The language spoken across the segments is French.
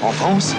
En France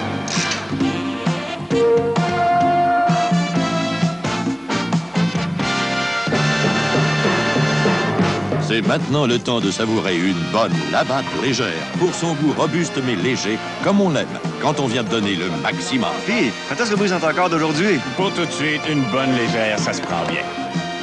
C'est maintenant le temps de savourer une bonne labatte légère. Pour son goût robuste mais léger, comme on l'aime, quand on vient de donner le maximum. Puis, quand est-ce que vous êtes encore d'aujourd'hui? Pour tout de suite, une bonne légère, ça se prend bien.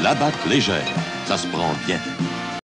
Labatte légère, ça se prend bien.